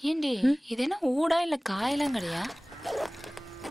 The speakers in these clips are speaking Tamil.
ஏண்டி? இது என்ன ஊடா இல்ல காயெல்லாம் கிடையா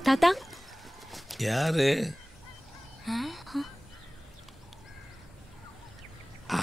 தாத்தா? யாரு?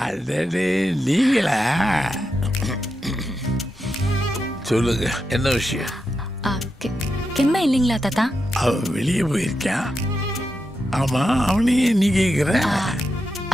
அடடே நீங்களா? சொல்லுங்க என்ன விஷயம்? கெம்மை இல்லைங்களா தாத்தா? அவன் வெளியே போயிருக்கான். ஆமா அவனையே நீ கேக்குற?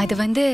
அது வந்து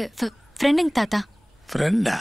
ஃப்ரெண்டுங்க தாத்தா. ஃப்ரெண்டா?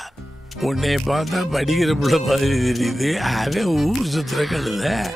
உன்னைய பார்த்தா படிக்கிற பிள்ளை மாதிரி தெரியுது. அவன் ஊர் சுத்துற கழுத.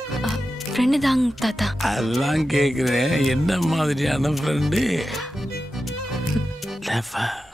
ஃப்ரெண்டு தாங்க தாத்தா. அதெல்லாம் கேக்குறேன். என்ன மாதிரியான ஃப்ரெண்டு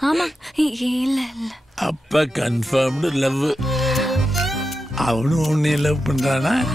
ஆமா. இல்ல இல்ல. அப்ப கன்ஃபார்ம்டு லவ் அவனும் உன்னை லவ் பண்றானா?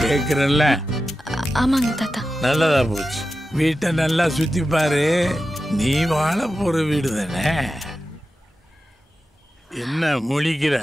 கேக்குறேன்ல. ஆ- ஆமாங்க தாத்தா. நல்லதா போச்சு. வீட்டை நல்லா சுத்தி பாரு. நீ வாழ போற வீடு தானே? என்ன முழிக்கிற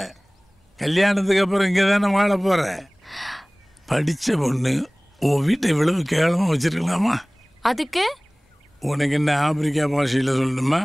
கல்யாணத்துக்கு அப்புறம் இங்கே தானே வாழ போற? படிச்ச பொண்ணு உன் வீட்டை இவ்வளவு கேவலமா வச்சிருக்கலாமா? அதுக்கு? உனக்கு என்ன ஆப்பிரிக்கா பாஷையில் சொல்லணுமா?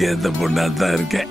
குடும்பத்துக்கு ஏற்ற பொண்ணா தான் இருக்கேன்.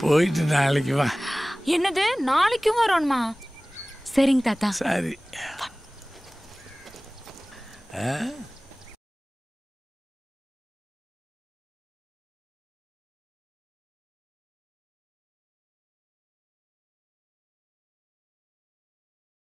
போயிட்டு நாளைக்கு வா. என்னது? நாளைக்கும் வரணுமா? சரிங்க தாத்தா. சரி. ஆ?